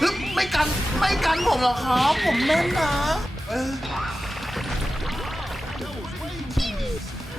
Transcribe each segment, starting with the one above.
ฮึบไม่กันไม่กันผมหรอกครับ ผมแม่นนะเออ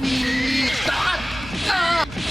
นี่จ้าจ้า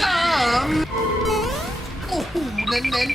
จ้าโอ้โหเน้นเน้น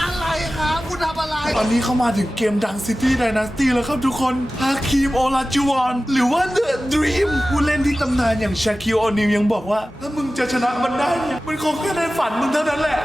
อะไรครับคุณทำอะไร ตอนนี้เข้ามาถึงเกมดังซิตี้ไดนาสตี้แล้วครับทุกคนฮาคิมโอลาจูวอนหรือว่าเดอะดรีมผู้เล่นที่ตำนานอย่างชาคิโอนิวยังบอกว่า ถ้ามึงจะชนะมันได้เนี่ยมันคงแค่ในฝันมึงเท่านั้นแหละ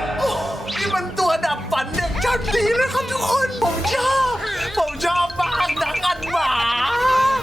นี่มันตัวดับฝันเด็กชั้นดีนะครับทุกคน ผมชอบ ผมชอบมากนักอันหมา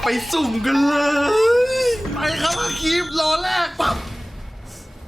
ไปสุ่มกันเลย ไปครับฮาคิมรอแรกปับ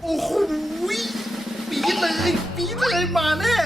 โอ้โหปีดเลยปีดเลยมาแน่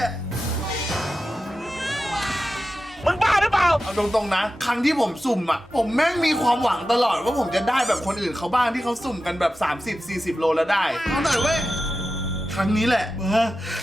มึงบ้าหรือเปล่า เอาตรงๆนะ ครั้งที่ผมสุ่มอะ ผมแม่งมีความหวังตลอดว่าผมจะได้แบบคนอื่นเขาบ้างที่เขาสุ่มกันแบบ 30 40 โลแล้วได้เอาหน่อยเว้ย ครั้งนี้แหละมา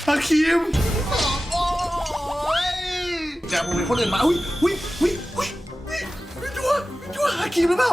ฮาคิมโอ้ยจะผมเป็นคนอื่นมาอุ้ยอุ้ยอุ้ยอุ้ยอุ้ยไม่ชัวร์ไม่ชัวร์ฮาคิมหรือเปล่า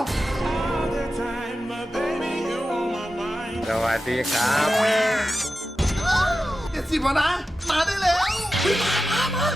สวัสดีครับเจ็ดสิบแล้วนะ มาได้แล้วเฮ้ยมามามา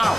อ้าว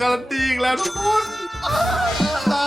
การันตีอีกแล้วทุกคนอ่า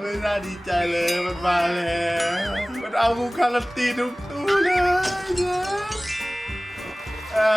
ไม่น่าดีใจเลยมันมาแล้วมันเอากูการันตีทุกตัวเลยนะอ่า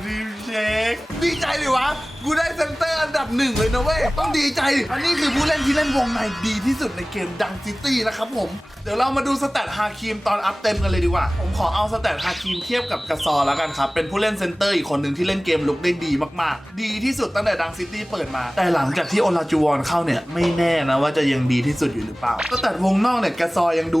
ดีมเชคดีใจดิวะ กูได้เซนเตอร์อันดับหนึ่งเลยนะเว้ย ต้องดีใจ อันนี้คือผู้เล่นที่เล่นวงในดีที่สุดในเกมดังซิตี้นะครับผม เดี๋ยวเรามาดูสแตทฮาคิมตอนอัพเต็มกันเลยดีกว่า ผมขอเอาสแตทฮาคิมเทียบกับกระซอแล้วกันครับ เป็นผู้เล่นเซนเตอร์อีกคนหนึ่งที่เล่นเกมลุกได้ดีมากๆ ดีที่สุดตั้งแต่ดังซิตี้เปิดมา แต่หลังจากที่โอลาจูวอนเข้าเนี่ยไม่แน่นะว่าจะยังดีที่สุดอยู่หรือเปล่าสแตทวงนอกเนี่ยกระซอยังดู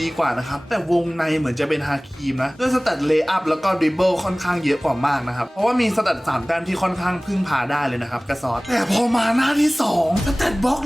ดีกว่านะครับแต่วงในเหมือนจะเป็นฮาคิมนะด้วยสแตทเลย์อัพแล้วก็ดริบเบิลค่อนข้างเยอะกว่ามากนะครับเพราะว่ามีสแตทสามแต้มที่ค่อนข้างพึ่งพาได้เลยนะครับกระซอแต่พอมาหน้าที่2สแตทบล็อก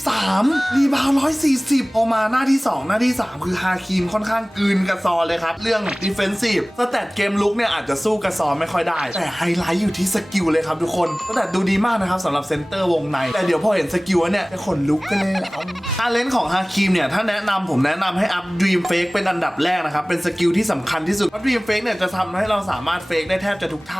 143 รีบาว 140 พอมาหน้าที่ 2 หน้าที่ 3 คือฮาคิมค่อนข้างกืนกระซอเลยครับ เรื่องดิเฟนซีฟสแตทเกมลุกเนี่ยอาจจะสู้กระซอไม่ค่อยได้ แต่ไฮไลท์อยู่ที่สกิลเลยครับทุกคนสแตทดูดีมากนะครับสำหรับเซนเตอร์วงใน แต่เดี๋ยวพอเห็นสกิลเนี่ยจะขนลุกกันเลยอาท่าเลนของฮาคิมเนี่ยถ้าแนะนำผมแนะนำให้อัพดีมเฟกเป็นอันดับแรกนะครับเป็นสกิลที่สำคัญที่สุดเพราะดีมเฟกเนี่ยจะทำให้เราสามารถเฟกได้แทบจะทุกท่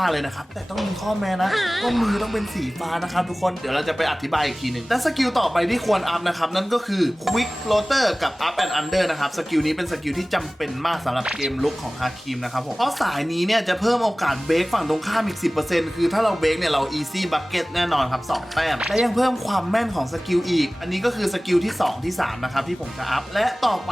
าเลยนะครับแต่ต้องมีข้อแม้นะว่ามือต้องเป็นสีฟ้านะครับทุกคนเดี๋ยวเราจะไปอธิบายอีกทีหนึ่งและสกิลต่อไปที่ควรอัพนะครับนั่นก็คือ Quick Floater กับ Up and Under นะครับสกิลนี้เป็นสกิลที่จำเป็นมากสำหรับเกมลุกของฮาคิมนะครับผมเพราะสายนี้เนี่ยจะเพิ่มโอกาสเบรกฝั่งตรงข้ามอีก 10%คือถ้าเราเบรกเนี่ยเรา Easy Bucket แน่นอนครับสองแต้มและยังเพิ่มความแม่นของสกิลอีก อันนี้ก็คือสกิลที่ 2 ที่ 3 นะครับ ที่ผมจะอัพ และต่อไป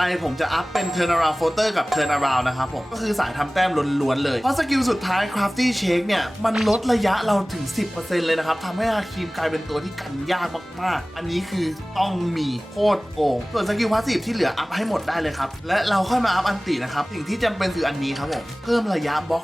ผมจะอัพเป็น Turn Around Floater กับ Turn Around นะครับผม ก็คือสายทำแต้มล้วนๆเลย เพราะสกิลสุดท้าย Crafty Shake เนี่ย มันลดระยะเราถึง 10%เลยนะครับทำให้ฮาคิมกลายเป็นตัวที่กันยากมากๆ อันนี้คือต้องมีโคตรโกง ส่วนสกิลพาสซีฟที่เหลืออัพให้หมดได้เลยครับ และเราค่อยมาอัพอันตินะครับ สิ่งที่จำเป็นคืออันนี้ครับผม เพิ่มระยะบล็อก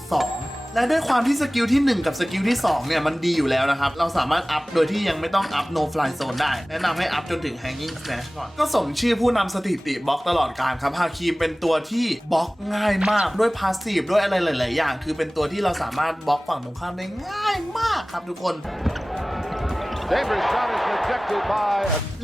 0.2 และด้วยความที่สกิลที่ 1 กับสกิลที่ 2 เนี่ย มันดีอยู่แล้วนะครับ เราสามารถอัพโดยที่ยังไม่ต้องอัพ no fly zone ได้ แนะนำให้อัพจนถึง hanging smash ก่อน ก็สมชื่อผู้นำสถิติบล็อกตลอดการครับฮาคีมเป็นตัวที่บล็อกง่ายมากด้วยพาสซีฟด้วยอะไรหลาย ๆ อย่าง คือเป็นตัวที่เราสามารถบล็อกฝั่งตรงข้ามได้ง่ายมากครับทุกคน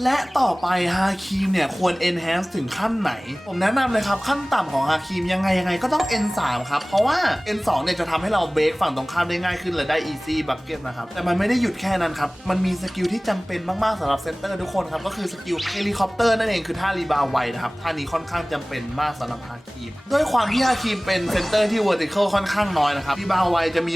และต่อไปฮาคิมเนี่ยควร enhance ถึงขั้นไหน ผมแนะนำเลยครับ ขั้นต่ำของฮาคิมยังไงยังไงก็ต้อง N3 ครับ เพราะว่า N2 เนี่ยจะทำให้เราเบรกฝั่งตรงข้ามได้ง่ายขึ้นและได้ easy bucket นะครับ แต่มันไม่ได้หยุดแค่นั้นครับ มันมีสกิลที่จำเป็นมาก ๆสำหรับเซนเตอร์ทุกคนครับ ก็คือสกิลเฮลิคอปเตอร์นั่นเองคือท่ารีบาวไวนะครับท่านี้ค่อนข้างจำเป็นมากสำหรับฮาคิมด้วยความที่ฮาคิมเป็นเซนเตอร์ที่ vertical ค่อนข้างน้อยนะครับรีบาวไวจะมี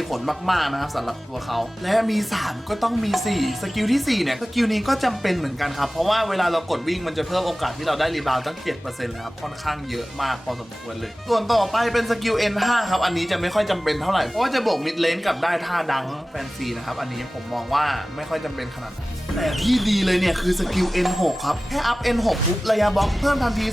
ผลมากๆนะครับสำหรับตัวเขาและมี 3 ก็ต้องมี 4 สกิลิลที่ 4 เนี่ยสกิลนี้ก็จำเป็นเหมือนกันครับ เพราะว่าเวลาเรากดวิ่งมันจะเพิ่มโอกาสที่เราได้รีบาวด์ตั้ง 7%เลยครับ ค่อนข้างเยอะมากพอสมควรเลย ส่วนต่อไปเป็นสกิล N5 ครับ อันนี้จะไม่ค่อยจำเป็นเท่าไหร่ เพราะว่าจะบวกมิดเลนกับได้ท่าดังแฟนซีนะครับ อันนี้ผมมองว่าไม่ค่อยจำเป็นขนาดนั้น แต่ที่ดีเลยเนี่ยคือสกิล N6 ครับ แค่อัพ N6 ปุ๊บระยะบล็อกเพิ่มทันที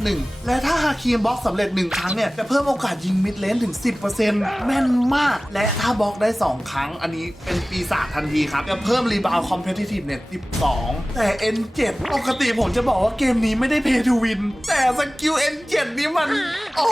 0.1 และถ้าฮาคีมบล็อกสำเร็จ 1 ครั้งเนี่ย จะเพิ่มโอกาสยิงมิดเลนถึง 10%แม่นมาก และถ้าบล็อกได้ 2 ครั้ง อันนี้เป็นปีศาจทันทีครับ จะเพิ่มรีบาวคอมเพ t i ทีฟเนี่ย12 แต่ N7 ปกติผมจะบอกว่าเกมนี้ไม่ได้ pay to win แต่สกิล N7 นี้มันโอ้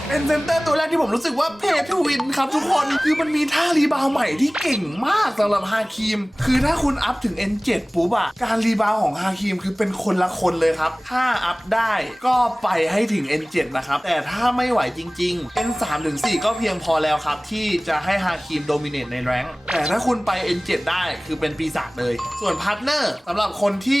เป็นเซนเตอร์ตัวแรกที่ผมรู้สึกว่าเพทวินครับทุกคนคือมันมีท่ารีบาวใหม่ที่เก่งมากสำหรับฮาคิม คือถ้าคุณอัพถึง N7 ปุ๊บอะการรีบาวของฮาคิมคือเป็นคนละคนเลยครับ ถ้าอัพได้ก็ไปให้ถึง N7 นะครับ แต่ถ้าไม่ไหวจริงๆ N3 ถึง4ก็เพียงพอแล้วครับ ที่จะให้ฮาคิมโดมิเนตในแรงค์แต่ถ้าคุณไป N7 ได้คือเป็นปีศาจเลย ส่วนพาร์ทเนอร์สำหรับคนที่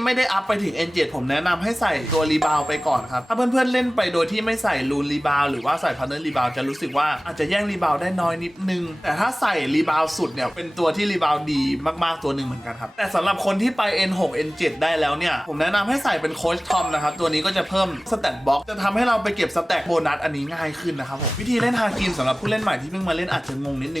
ไม่ได้อัพไปถึง N7 ผมแนะนำให้ใส่ตัวรีบาวไปก่อนครับถ้าเพื่อนๆเล่นไปโดยที่ไม่ใส่รูนรีบาวหรือว่าใส่พาร์เนอร์รีบาวจะรู้สึกว่าอาจจะแย่งรีบาวได้น้อยนิดนึง แต่ถ้าใส่รีบาวสุดเนี่ยเป็นตัวที่รีบาวดีมากๆตัวหนึ่งเหมือนกันครับแต่สำหรับคนที่ไป N6 N7 ได้แล้วเนี่ยผมแนะนำให้ใส่เป็นโค้ชทอมนะครับตัวนี้ก็จะเพิ่มสแตทบ็อกจะทำให้เราไปเก็บสแต็กโบนัสอันนี้ง่ายขึ้นนะครับผมวิธีเล่นฮาคิมสำหรับผู้เล่นใหม่ที่เพิ่งมาเล่นอาจจะงงนิดนึ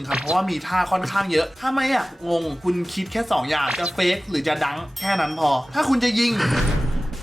งครับเพราะว่ามีท่าค่อนข้างเยอะ ถ้าไม่อยากงงคุณคิดแค่สองอย่างจะเฟกหรือจะดังแค่นั้นพอ ถ้าคุณจะยิง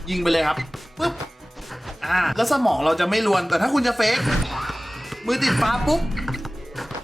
ยิงไปเลยครับปึ๊บ อ่าแล้วสมองเราจะไม่รวนแต่ถ้าคุณจะเฟกมือติดฟ้าปุ๊บ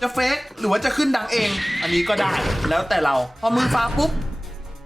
จะเฟกหรือว่าจะขึ้นดังเอง อันนี้ก็ได้แล้วแต่เรา พอมือฟ้าปุ๊บ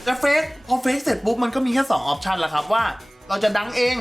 จะเฟกพอเฟกเสร็จปุ๊บมันก็มีแค่2ออปชันแล้วครับว่าเราจะดังเอง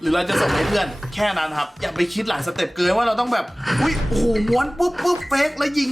หรือเราจะส่งให้เพื่อนแค่นั้นครับ อย่าไปคิดหลายสเต็ปเกินว่าเราต้องแบบอุ้ยโอ้โหม้วนปุ๊บปุ๊บเฟกแล้วยิง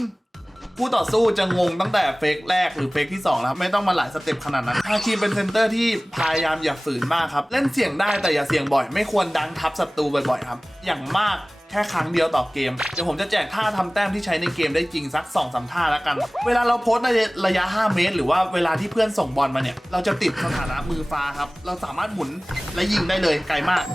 ผู้ต่อสู้จะงงตั้งแต่เฟกแรกหรือเฟกที่2แล้วครับไม่ต้องมาหลายสเต็ปขนาดนั้นฮาคีเป็นเซนเตอร์ที่พยายามอย่าฝืนมากครับ เล่นเสี่ยงได้แต่อย่าเสี่ยงบ่อย ไม่ควรดังทับศัตรูบ่อยๆครับ อย่างมากแค่ครั้งเดียวต่อเกม เดี๋ยวผมจะแจกท่าทำแต้มที่ใช้ในเกมได้จริงสัก2อสท่าแล้วกัน เวลาเราโพสในระยะ 5 เมตร หรือว่าเวลาที่เพื่อนส่งบอลมาเนี่ย เราจะติดสถานะมือฟ้าครับ เราสามารถหมุนและยิงได้เลยไกลมาก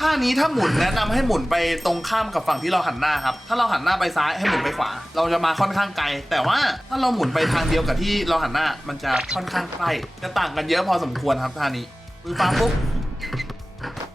ท่านี้ถ้าหมุนแนะนำให้หมุนไปตรงข้ามกับฝั่งที่เราหันหน้าครับ ถ้าเราหันหน้าไปซ้ายให้หมุนไปขวา เราจะมาค่อนข้างไกล แต่ว่าถ้าเราหมุนไปทางเดียวกับที่เราหันหน้า มันจะค่อนข้างใกล้ จะต่างกันเยอะพอสมควรครับท่านี้มือฟ้าปุ๊บ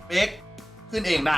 เบรกขึ้นเองได้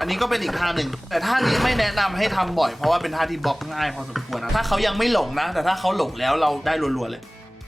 อันนี้ก็เป็นอีกท่าหนึ่ง แต่ท่านี้ไม่แนะนำให้ทำบ่อยเพราะว่าเป็นท่าที่บล็อกง่ายพอสมควรนะถ้าเขายังไม่หลงนะ แต่ถ้าเขาหลงแล้วเราได้รัวๆเลย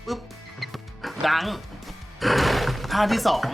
ปุ๊บดัง ท่าที่สอง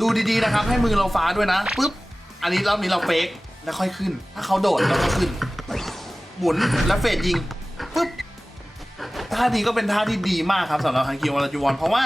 ดูดีๆนะครับ ให้มือเราฟ้าด้วยนะปุ๊บอันนี้รอบนี้เราเฟกแล้วค่อยขึ้น ถ้าเขาโดดเราก็ขึ้น หมุนแล้วเฟดยิงปุ๊บท่านี้ก็เป็นท่าที่ดีมากครับสำหรับฮังคิววราจูวอนเพราะว่า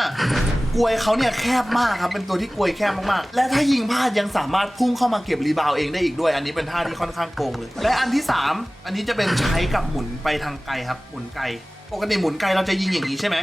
กลวยเขาเนี่ยแคบมากครับ เป็นตัวที่กลวยแคบมากๆ และถ้ายิงพลาดยังสามารถพุ่งเข้ามาเก็บรีบาวเองได้อีกด้วย อันนี้เป็นท่าที่ค่อนข้างโกงเลย และอันที่สามอันนี้จะเป็นใช้กับหมุนไปทางไกลครับ หมุนไกล ปกติหมุนไกลเราจะยิงอย่างนี้ใช่ไหม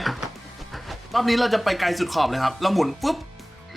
รอบนี้เราจะไปไกลสุดขอบเลยครับ เราหมุนปุ๊บ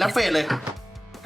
แล้วเฟดเลย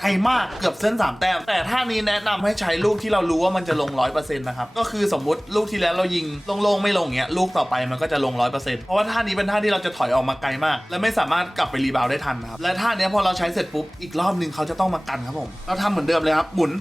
ไกลมากเกือบเส้น 3 แต้ม แต่ท่านี้แนะนำให้ใช้ลูกที่เรารู้ว่ามันจะลง 100%นะครับ ก็คือสมมุติลูกที่แล้วเรายิงโล่งๆไม่ลงเงี้ยลูกต่อไปมันก็จะลง 100%เพราะว่าท่านี้เป็นท่าที่เราจะถอยออกมาไกลมาก และไม่สามารถกลับไปรีบาวได้ทันนะครับและท่านี้พอเราใช้เสร็จปุ๊บอีกรอบหนึงเขาจะต้องมากันครับผมเราทำเหมือนเดิมเลยครับหมุน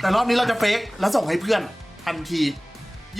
แต่รอบนี้เราจะเฟกแล้วส่งให้เพื่อนทันที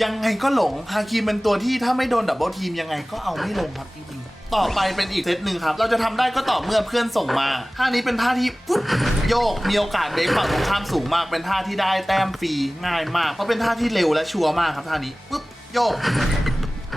ยังไงก็หลงฮาคีเป็นตัวที่ถ้าไม่โดนดับเบิลทีมยังไงก็เอาไม่ลงครับจริงๆ ต่อไปเป็นอีกเซตหนึ่งครับ เราจะทำได้ก็ต่อเมื่อเพื่อนส่งมา ท่านี้เป็นท่าที่ปุ๊บโยกมีโอกาสเบรกฝั่งตรงข้ามสูงมาก เป็นท่าที่ได้แต้มฟรีง่ายมาก เพราะเป็นท่าที่เร็วและชัวร์มากครับท่านี้ปุ๊บโยก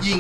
ยิง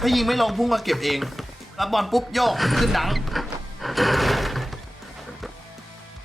ถ้ายิงไม่ลงพุ่งมาเก็บเอง รับบอลปุ๊บโยกขึ้นดัง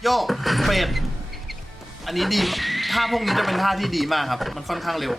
โยกเฟดอันนี้ดี ท่าพวกนี้จะเป็นท่าที่ดีมากครับ มันค่อนข้างเร็ว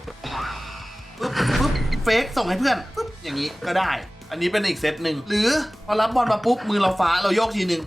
ปึ๊บปึ๊บเฟกส่งให้เพื่อนปึ๊บอย่างนี้ก็ได้ อันนี้เป็นอีกเซตหนึ่งหรือพอรับบอลมาปุ๊บมือเราฟ้าเราโยกทีหนึ่ง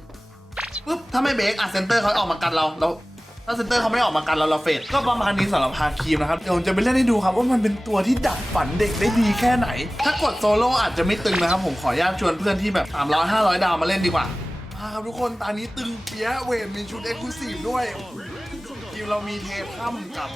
ปึ๊บถ้าไม่เบรกอะเซนเตอร์เขาออกมากันเราเราถ้าเซนเตอร์เขาไม่ออกมากันเราเราเฟดก็ประมาณนี้สำหรับฮาคีมนะครับเดี๋ยวผมจะไปเล่นให้ดูครับ ว่ามันเป็นตัวที่ดับฝันเด็กได้ดีแค่ไหน ถ้ากดโซโล่อาจจะไม่ตึงนะครับ ผมขออนุญาตชวนเพื่อนที่แบบ 300 500 ดาวมาเล่นดีกว่ามาครับทุกคนตอนนี้ตึงเปียเวทมีชุดเอ็กซ์คลูซีฟด้วย ทีมเรามีเททัมกับ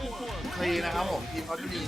เคลนะครับผมทีมเขาจะมี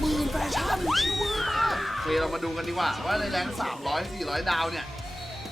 หมื่นแฟชั่นชิวมากเคลเรามาดูกันดีกว่า ว่าในแรง300 400 ดาวเนี่ย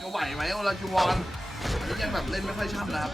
จะไหวไหมโอลาจูวอนอันนี้ยังแบบเล่นไม่ค่อยช่ำนะครับ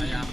พยายาม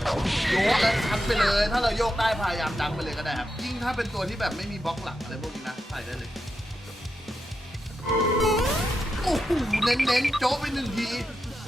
โยกแล้วชัดไปเลย ถ้าเราโยกได้พยายามดังไปเลยก็ได้ครับ ยิ่งถ้าเป็นตัวที่แบบไม่มีบล็อกหลังอะไรพวกนี้นะใส่ได้เลยโอ้โหเน้นๆโจ๊กไปหนึ่งที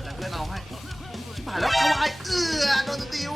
แต่เพื่อนเอาให้ ผ่านแล้วทวายเอือโดนสติว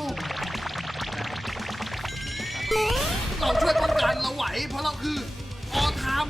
เราช่วยป้องกันเราไหว เพราะเราคือออทาม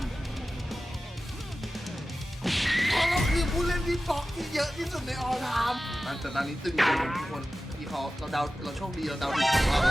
เพราะเราคือผู้เล่นที่บล็อกที่เยอะที่สุดในออทามแต่ตอนนี้ตึงจริงทุกคนที่เขาเราเดาเราโชคดีเราเดาถูกว่า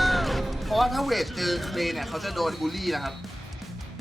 เพราะว่าถ้าเวทเจอเคลเนี่ยเขาจะโดนบูลลี่นะครับ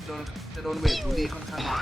โดนจะโดนเวทบูลลี่ค่อนข้างหนัก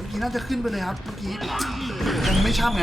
มื่อกี้น่าจะขึ้นไปเลยครับเมื่อกี้ยังไม่ช่ำไง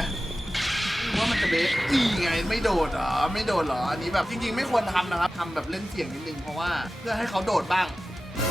ว่ามันจะเบสอีไงไม่โดดเหรอไม่โดดเหรออันนี้แบบจริง ๆ ไม่ควรทำนะครับทำแบบเล่นเสียงนิดนึงเพราะว่าเพื่อให้เขาโดดบ้าง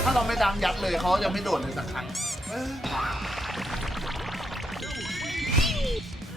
ถ้าเราไม่ดังยัดเลยเขาจะไม่โดดเลยสักครั้งเออ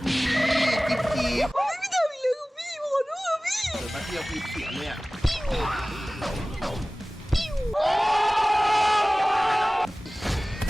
นี่จิ๊บจิ๊บ ไม่ทำอีกเลยกับพี่ขอโทษพี่เดี๋ยวมาเที่ยวพี่เสียเนี่ย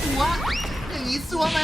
สัวอย่างนี้สัวไหม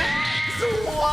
สัว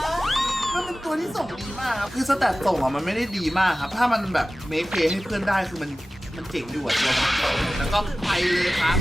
มันเป็นตัวที่ส่งดีมากครับ คือสแตทส่งอะมันไม่ได้ดีมากครับ ถ้ามันแบบเมคเพย์ให้เพื่อนได้คือมันมันเจ๋งอยู่อะตัวมันแล้วก็ไปเลยครับ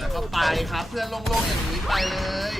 แล้วก็ไปครับเพื่อนโล่งๆอย่างนี้ไปเลย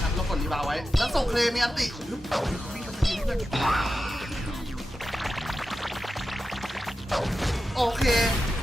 ครับแล้วกดรีบาวไว้ แล้วส่งเคลมีอันติวิ่งมาทีเพื่อนโอเค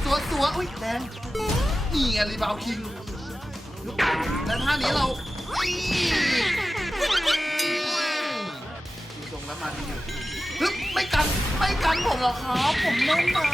สัวสัวอุ้ยแดงนี่ไงรีบาวคิง แล้วท่านี้เรา มาดีอยู่ฮึบไม่กันไม่กันผมหรอกครับผมเล่นนะ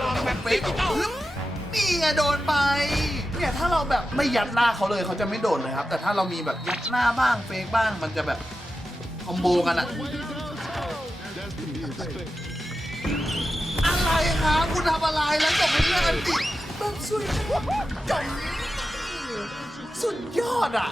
ลองแบบเฟกฮึบนี่ไงโดนไปเนี่ยถ้าเราแบบไม่ยัดหน้าเขาเลยเขาจะไม่โดดเลยครับ แต่ถ้าเรามีแบบยัดหน้าบ้างเฟกบ้างมันจะแบบคอมโบกันอะอะไรครับคุณทำอะไรแล้วจบไปเรื่องอันติต้องช่วยจบสุดยอดอะ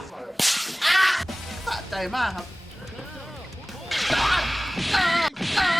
อะสะใจมากครับ อะอะอะ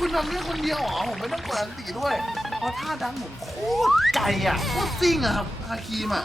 คุณทำได้คนเดียวเหรอผมไม่ต้องกดอันติด้วย เพราะท่าดังผมโคตรไกลอะโคตรซิ่งอะครับฮาคีมอะ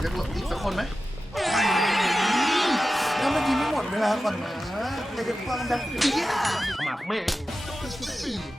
อยกลดอีกสักคนไหมแล้วเมื่อกี้ไม่หมดเวลาก่อนนะอยากจะฟังดังเปี้ยหมักเมฆ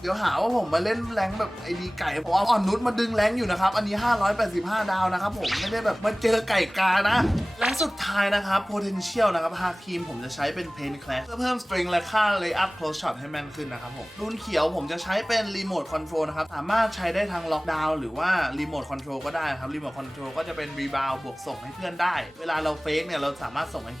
เดี๋ยวหาว่าผมมาเล่นแรงแบบไอดีไก่เพราะว่าอ่อนนุชมาดึงแรงอยู่นะครับ อันนี้ 585 ดาวนะครับผมไม่ได้แบบมาเจอไก่กานะ และสุดท้ายนะครับ potential นะครับฮาคีมผมจะใช้เป็น paint class เพื่อเพิ่ม string และค่า lay up close shot ให้แม่นขึ้นนะครับผมรุ่นเขียวผมจะใช้เป็น remote control นะครับ สามารถใช้ได้ทาง lockdown หรือว่า remote control ก็ได้ครับ remote control ก็จะเป็น rebound บวกส่งให้เพื่อนได้ เวลาเราเฟกเนี่ยเราสามารถส่งให้เ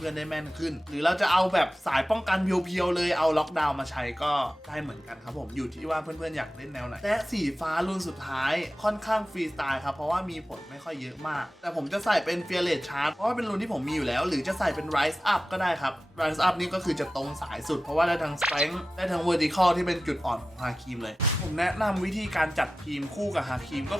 พื่อนได้แม่นขึ้น หรือเราจะเอาแบบสายป้องกันเพียวๆเลยเอา lockdown มาใช้ก็ได้เหมือนกันครับผมอยู่ที่ว่าเพื่อนๆอยากเล่นแนวไหนและสีฟ้ารุ่นสุดท้ายค่อนข้างฟรีสไตล์ครับเพราะว่ามีผลไม่ค่อยเยอะมาก แต่ผมจะใส่เป็น fearless charge เพราะว่าเป็นรุ่นที่ผมมีอยู่แล้ว หรือจะใส่เป็น rise up ก็ได้ครับ rise up นี่ก็คือจะตรงสายสุด เพราะว่าได้ทั้ง strength ได้ทั้ง vertical ที่เป็นจุดอ่อนของฮาคิมเลย ผมแนะนำวิธีการจัดทีมคู่กับฮาคิมก็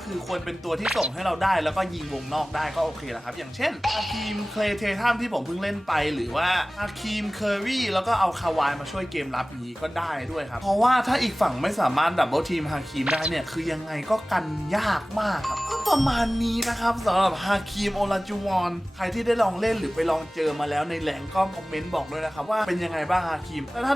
คือควรเป็นตัวที่ส่งให้เราได้ แล้วก็ยิงวงนอกได้ก็โอเคแล้วครับ อย่างเช่นฮาคิมเคลเททัมที่ผมเพิ่งเล่นไป หรือว่าฮาคิมเคอร์รี่แล้วก็เอาคาวายมาช่วยเกมรับนี้ก็ได้ด้วยครับเพราะว่าถ้าอีกฝั่งไม่สามารถดับเบิลทีมฮาคิมได้เนี่ยคือยังไงก็กันยากมากครับก็ประมาณนี้นะครับสำหรับฮาคิมโอลาจูวอนใครที่ได้ลององเล่นหรือไปลองเจอมาแล้วในแหล่งก็คอมเมนต์บอกด้วยนะครับว่าเป็นยังไงบ้างฮาคิม แล้วถ้า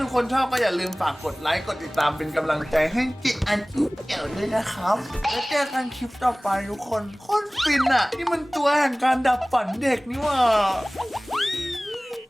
ทุกคนชอบก็อย่าลืมฝากกดไลค์กดติดตามเป็นกำลังใจให้จิอันจุเกี่ยวด้วยนะครับ แล้วเจอกันคลิปต่อไปทุกคนโคนฟินอะ นี่มันตัวแห่งการดับฝันเด็กนี่หว่า